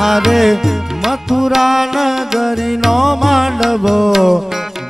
હારે મથુરા નગરીનો માંડવો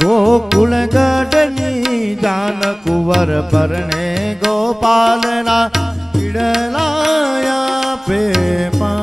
ગોકુલ ગઢની જાન કુંવર પરણે ગોપાલના પીડલાયા પ્રેમા.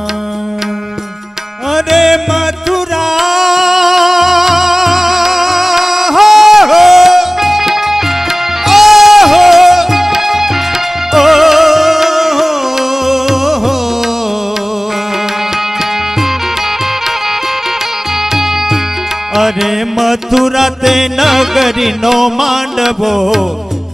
અરે મથુરા તે નગરીનો માંડવો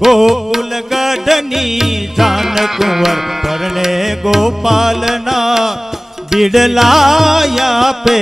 ગોકુલ ગઢની જાન કુંવર પરણે ગોપાલના બિડલાયા એ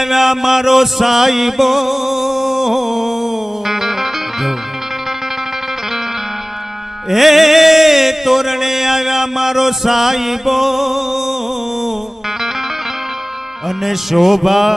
આવ્યા મારો સાઈબો એ તોરણે આવ્યા મારો સાઈબો અને શોભા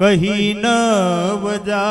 કહી ન વજા.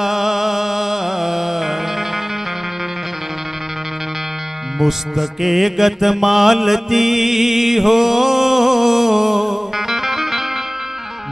મુસ્તકે ગત માલતી હો.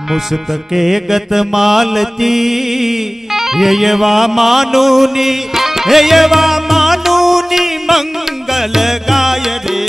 મુસ્તકે ગત માલતી. હેયવા માનુની હેયવા માનુની મંગલ ગાય રે.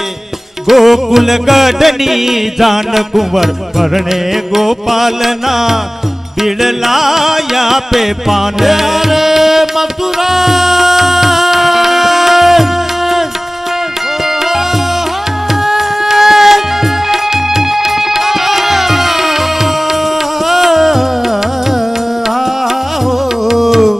ગોકુલ ગઢની જાન કુંવર પરણે ગોપાલના બિડલાયા પે પાન. રે મનોરંજન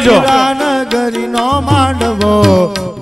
બધા નગરી નો માંડવો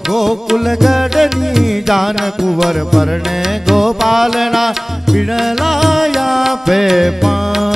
ગોકુલ ગઢની જાન કુંવર પરણે ગોપાલના પીડલાયા પે પા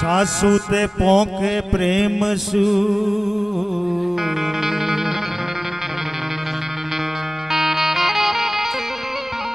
સાસુ તે પોકે પ્રેમ શું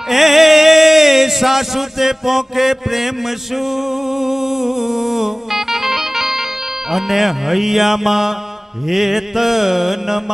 એ સાસુ તે પોકે પ્રેમ શું અને હૈયામાં હેતનમાં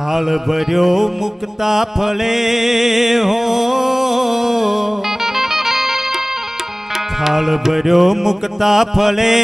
થાળ ભર્યો, મુકતા ફળે હો. થાળ ભર્યો, મુકતા ફળે.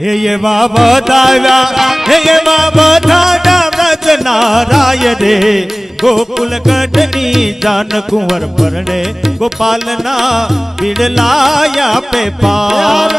હે એવા બતાવ્યા હે એવા બતાવ્યા વ્રજ નારાય રે ગોકુલ ગઢની જાન કુંવર પરણે ગોપાલના બિડલાયા પે પાર.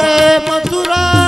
મથુરા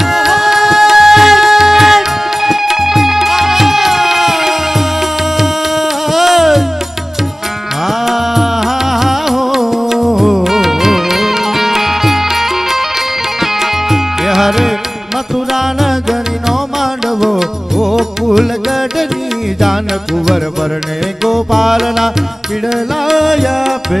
ગઢની કુંવર પરણે ગોપાલના પીડલાયા પે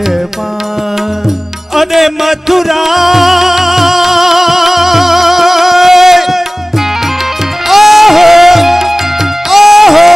અને મથુરા ઓહો! ઓહો!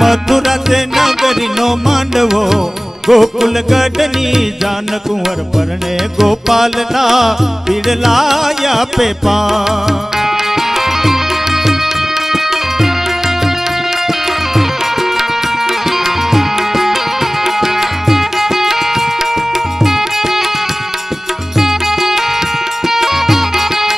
મથુરા તે નગરીનો માંડવો ગોકુલ ગઢની જાન કુંવર પરણે ગોપાલના પીડલાયા પે પા.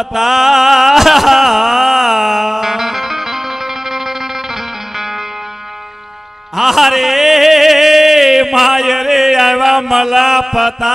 મલપતા હારે માય રે આવ્યા મલપતા.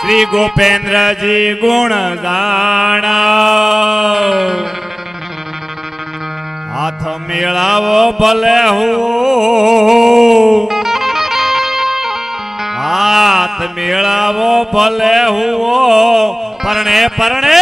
શ્રી ગોપેન્દ્રજી ગુણ જાણ. હાથ મેળાવો ભલે હું. હાથ મેળાવો ભલે હુઓ પરણે પરણે.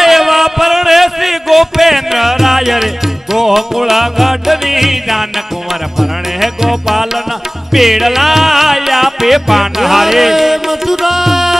એવા પરણે શ્રી ગોપેન્દ્ર રાય રે. ગોકુળ ગઢની જાન કુંવર પરણે ગોપાલના પેડલા આપે પાન હારે મથુરા.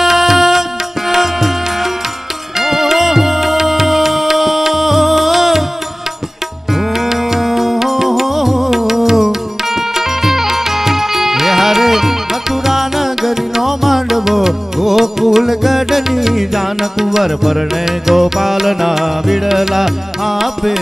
કુંવર પરણે ગોપાલના વિડલા આપે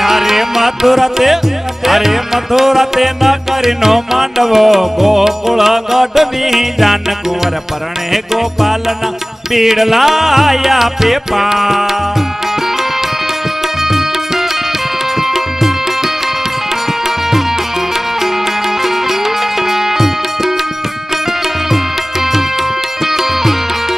હરે મથુરતે હરે મથુરતે ન કરીનો માંડવો ગોકુળ ગઢની જાન કુંવર પરણે ગોપાલના બીડલા આપે પા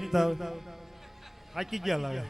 એકતા થાકી ગયા લાગે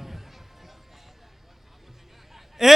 એ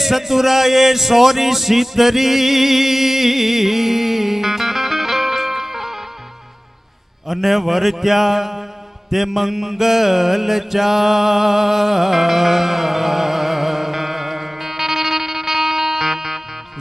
સતુરાએ સોરી સીતરી અને વર્ત્યા તે મંગલ ચા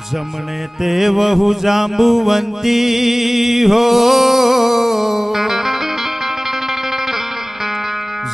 જમણે તે વહુ જાંબુવંતી હો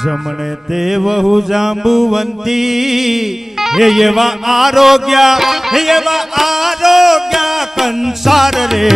જમણે તે વહુ જાંબુવંતી. હે એવા આરોગ્યા, હે એવા આરોગ્યા કંસાર રે.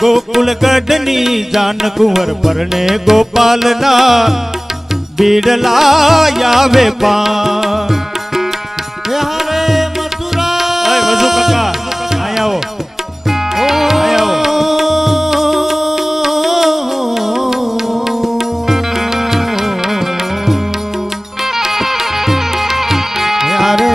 ગોકુલ ગઢની જાન કુંવર પરણે ગોપાલના બીડલા આવે પા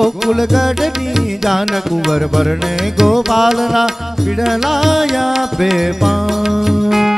ગોકુલ ગઢની જાન કુંવર ભરણે ગોપાલના પીડલાયા બે પા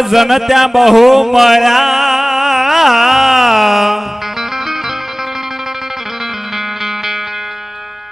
જન ત્યાં બહુ મળ્યા.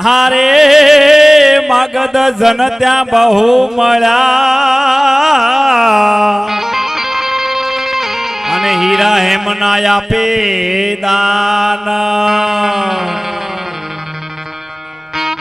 હારે મગધ જન ત્યાં બહુ મળ્યા. અને હીરા હેમના આપે દાન.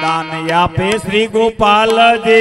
દાન આપે શ્રી ગોપાલજી.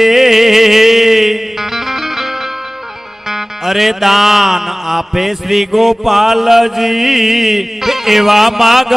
અરે દાન આપે શ્રી ગોપાલજી એવા માગદ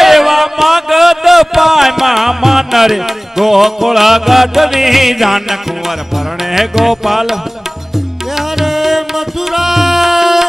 એવા માગદ પાયમાં માન રે ગોકુળ ગઢની જાન કુંવર પરણે ગોપાલ. યારે મથુરા.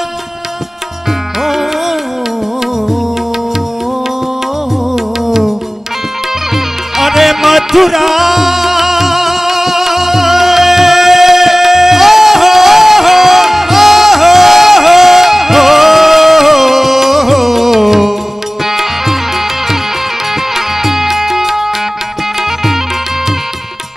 અરે અરે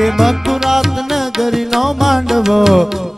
અરે મથુરાત નગરી નો માંડવો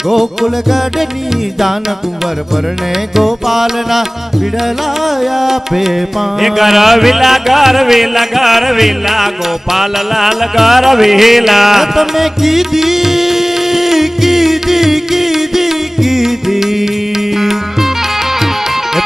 ગોકુળ ગઢની દાન કુંવર પરણે ગોપાલના પીડલાયા પે એ પા ગરવિલા ગરવિલા ગરવિલા ગોપાલ લાલ ગરવિલા તમે કીધી કીધી કીધી કીધી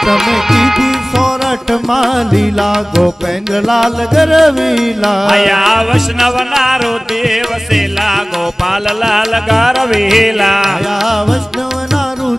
તમે કીધી સોરઠમાં લીલા ગોપેન્દ્ર લાલ ગરવીલા. આયા વૈષ્ણવ નારો દેવ સેલા ગોપાલ લાલ ગરવીલા. આયા વૈષ્ણવ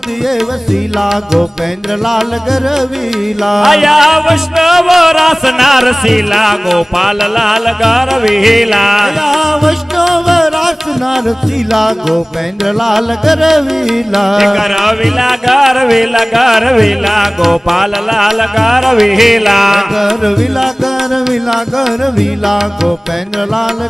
રુદિયે વસીલા ગોપેન્દ્રલાલ ગરવીલા. આયા વૈષ્ણવ રાસ નારસીલા ગોપાલ લાલ ગરવીલા. આયા વૈષ્ણવ રાસ નારસીલા ગોપેન્દ્રલાલ ગરવીલા. ગરવીલા ગરવીલા ગરવિલા ગોપાલ લાલ ગરવીલા. ગરવીલા ગરવીલા ગરવીલા ગોપેન્દ્રલાલ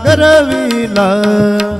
ગરવીલા.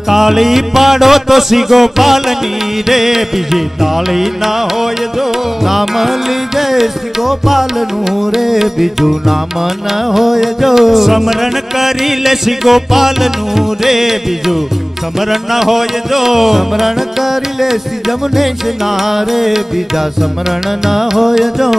તાળી પાડો તો સી ગોપાલની રે બીજી તાળી ના હોય જો નામ લીજે શ્રી ગોપાલનું રે બીજું નામ ન હોય જો. સમરણ કરી લે શ્રી ગોપાલનું રે બીજું સમરણ ન હોય જો. સમરણ કરી લે શ્રી જમનેશ ના રે બીજા સમરણ ન હોય જો.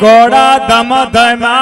ઘોડા ધમ ધમા.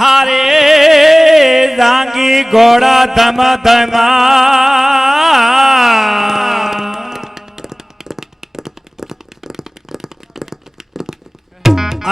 હારે જાંગી ઘોડા ધમ ધમા.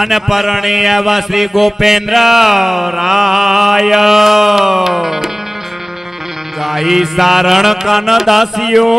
અને પરણી એવા શ્રી ગોપેન્દ્ર રાય. ગાઈ સારણ કન દાસીઓ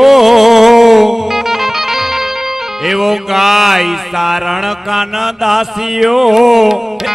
એવો ગાય સારણ કન દાસીઓ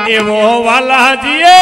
એવો વાલાજીએ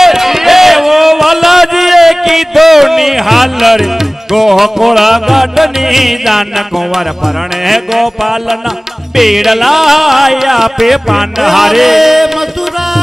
એવો વાલાજીએ કીધો નિહાલર ગોકોળા ગાઢની દાન કુંવર પરણે ગોપાલના પીડલા પે પાન હારે મથુરા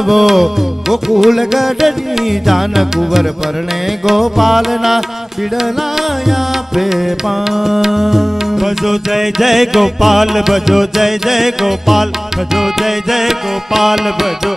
માંડવો ગોકુલ ગઢની જાન કુંવર પરણે ગોપાલના બિડલાયા પે પાન. ભજો જય જય ગોપાલ ભજો જય જય ગોપાલ ભજો જય જય ગોપાલ ભજો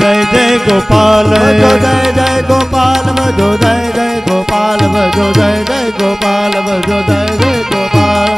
જય જય ગોપાલ. ભજો જય જય ગોપાલ ભજો જય જય ગોપાલ ભજો જય જય ગોપાલ ભજો જય જય ગોપાલ.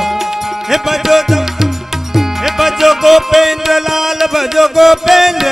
હે ભજો હે ભજો ગોપેન્દ્ર લાલ ભજો ગોપેન્દ્ર